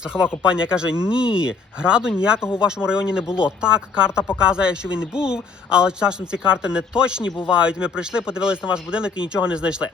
страхова компанія каже: ні, граду ніякого у вашому районі не було. Так, карта показує, що він був, але часом ці карти не точні бувають. Ми прийшли, подивилися на ваш будинок і нічого не знайшли.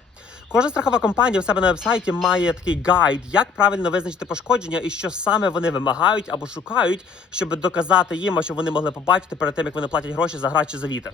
Кожна страхова компанія у себе на вебсайті має такий гайд, як правильно визначити пошкодження і що саме вони вимагають або шукають, щоб доказати їм, а щоб вони могли побачити перед тим, як вони платять гроші за град чи за вітер.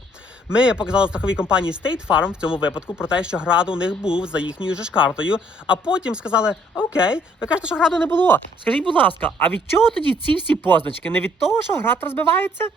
Ми показали страховій компанії State Farm в цьому випадку про те, що град у них був за їхньою же ж картою. А потім сказали: Окей, ви кажете, що граду не було. Скажіть, будь ласка, а від чого тоді ці всі позначки? Не від того, що град розбивається?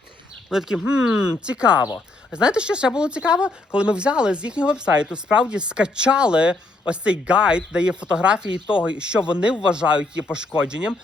Вони такі, хм, цікаво. Знаєте, що ще було цікаво? Коли ми взяли з їхнього вебсайту, справді скачали ось цей гайд, де є фотографії того, що вони вважають є пошкодженням.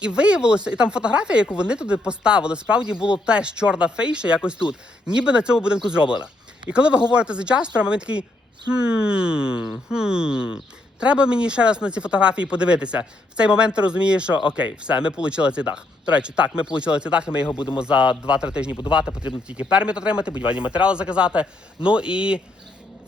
І виявилося, і там фотографія, яку вони туди поставили, справді було теж чорна фейша, якось тут, ніби на цьому будинку зроблена. І коли ви говорите з аджастером, він такий хм, хм. Треба мені ще раз на ці фотографії подивитися. В цей момент ти розумієш, що окей, все, ми отримали цей дах. До речі, так, ми отримали цей дах, і ми його будемо за 2-3 тижні будувати. Потрібно тільки перміт отримати, будівельні матеріали заказати. Ну і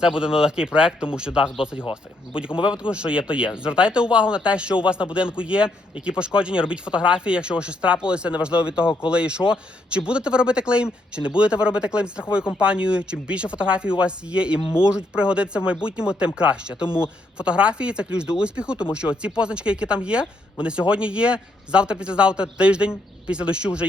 це буде нелегкий проект, тому що дах досить гострий. В будь-якому випадку, що є, то є. Звертайте увагу на те, що у вас на будинку є, які пошкодження, робіть фотографії, якщо вас щось трапилося, неважливо від того, коли і що. Чи будете ви робити клейм, чи не будете ви робити клейм з страховою компанією. Чим більше фотографій у вас є і можуть пригодитися в майбутньому, тим краще. Тому фотографії це ключ до успіху, тому що ці позначки, які там є, вони сьогодні є. Завтра, післязавтра, тиждень після дощу вже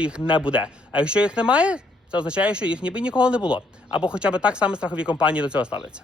їх не буде. А якщо їх немає, це означає, що їх ніби ніколи не було. Або хоча б так само страхові компанії до цього ставляться.